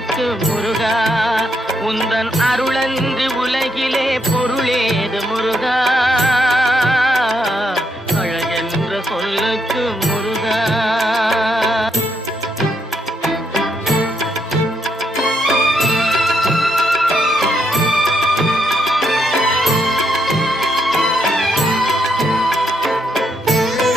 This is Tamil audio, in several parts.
முத்து முருகா உந்தன் அருளன்றி உலகிலே பொருள்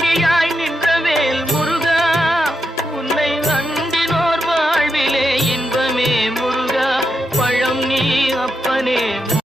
ஆண்டியாய்